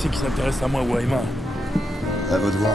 c'est qui s'intéresse à moi ou à Emma À votre voir.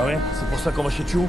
Ah ouais C'est pour ça qu'on va chez Chou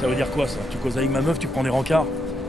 Ça veut dire quoi ça? Tu causes avec ma meuf, tu prends des rencarts?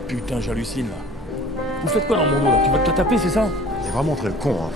Putain, j'hallucine là. Vous faites quoi dans mon dos là? Tu vas te la taper, c'est ça? Il est vraiment très con, hein.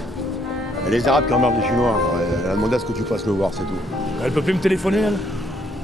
Et les Arabes qui emmerdent les Chinois, elle a demandé à ce que tu passes le voir, c'est tout. Elle peut plus me téléphoner, elle?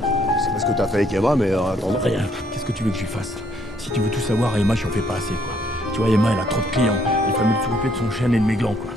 C'est pas ce que t'as fait avec Emma, mais en attendant. Rien. Qu'est-ce que tu veux que je lui fasse? Si tu veux tout savoir, Emma, je en fais pas assez, quoi. Tu vois, Emma, elle a trop de clients. Il ferait mieux s'occuper de son chien et de mes glands, quoi.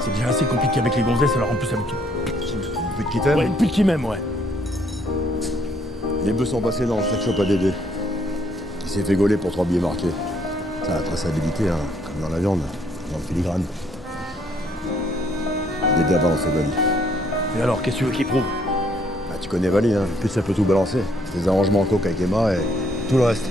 C'est déjà assez compliqué avec les gonzesses, alors en plus avec Plus de qui t'aime Ouais, une pute qui m'aime, ouais. Les bœufs sont passés dans le sex shop à Dédé. Il s'est fait gauler pour trois billets marqués. Ça a la traçabilité, hein, comme dans la viande, dans le filigrane. Dédé a balancé Vali. Et alors, qu'est-ce que tu veux qu'il prouve? Bah, tu connais Vali, hein. Plus ça peut tout balancer. C'est des arrangements en coke avec Emma et tout le reste.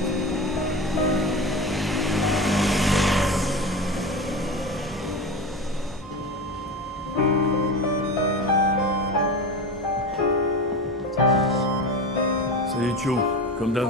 Salut, Tio. Comme d'hab.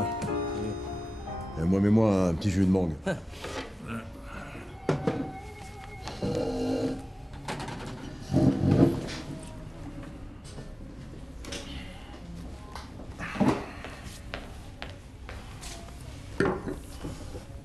Et moi, mets-moi un petit jus de mangue.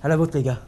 À la vôtre, les gars.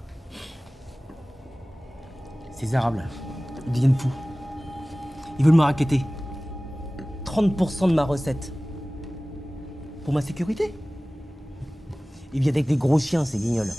Ces Arabes, là, ils deviennent fous. Ils veulent me raqueter. 30% de ma recette. Pour ma sécurité. Ils viennent avec des gros chiens, ces guignols.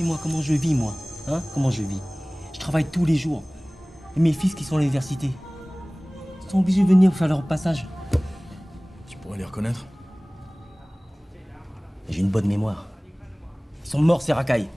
Et moi, comment je vis, moi Hein Comment je vis Je travaille tous les jours. Et mes fils qui sont à l'université, ils sont obligés de venir faire leur passage. Tu pourrais les reconnaître? J'ai une bonne mémoire. Ils sont morts, ces racailles.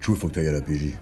Chou, il faut que tu ailles à la PJ.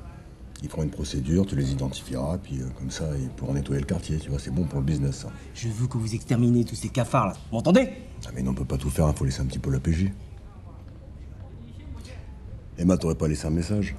Ils feront une procédure, tu les identifieras, puis euh, comme ça, ils pourront nettoyer le quartier, tu vois, c'est bon pour le business, ça. Je veux que vous exterminiez tous ces cafards, là. Vous m'entendez? Ah mais non, on peut pas tout faire, il faut laisser un petit peu la PJ. Emma, t'aurais pas laissé un message?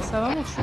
Ça va mon chou?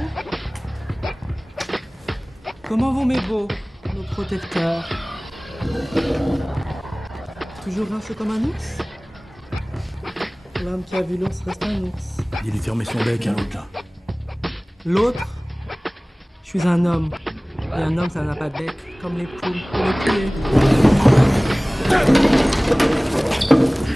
Comment vont mes beaux, nos protecteurs? Toujours rinçé comme un ours L'homme qui a vu l'ours reste un ours. Il est fermé son bec, hein, l'autre là. L'autre, je suis un homme. Et un homme, ça n'a pas de bec, comme les poules ou les poulets.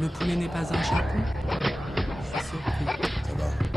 Le poulet n'est pas un chapeau Je suis surpris. Ça va.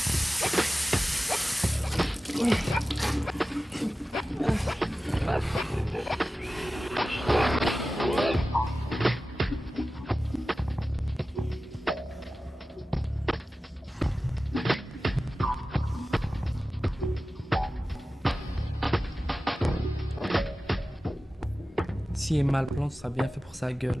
Si est mal plan, ce sera bien fait pour sa gueule.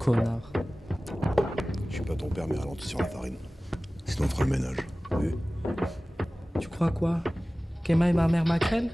Connard. Je suis pas ton père, mais ralentis sur la farine. Sinon, on fera le ménage. Oui. Tu crois quoi? Qu'Emma est ma mère maquerelle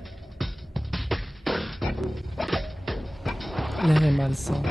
L'air est malsain.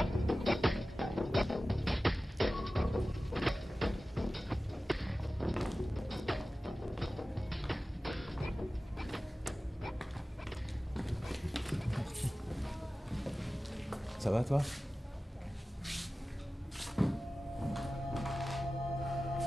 Ça va, toi?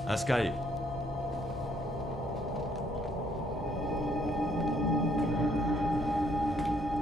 Un Sky.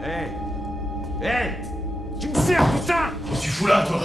Hé! Hé! Tu me sers, putain! Qu'est-ce que tu fous là, toi.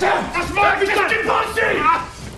Lâche-moi, putain! Qu'est-ce que tu penses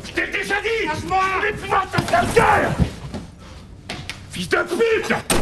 Je t'ai déjà dit! Lâche-moi! Vais pouvoir te faire gueule! Fils de pute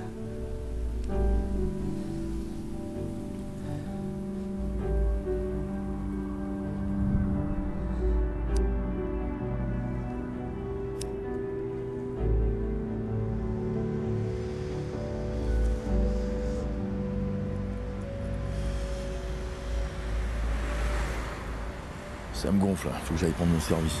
Ça me gonfle, là. Faut que j'aille prendre mon service.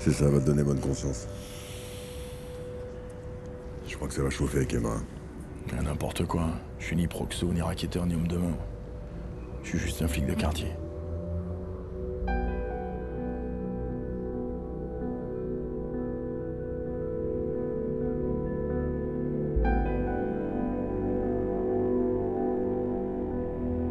C'est ça, va te donner bonne conscience. Je crois que ça va chauffer avec Emma. Ah, N'importe quoi. Je suis ni proxo, ni racketteur, ni homme de main. Je suis juste un flic de quartier.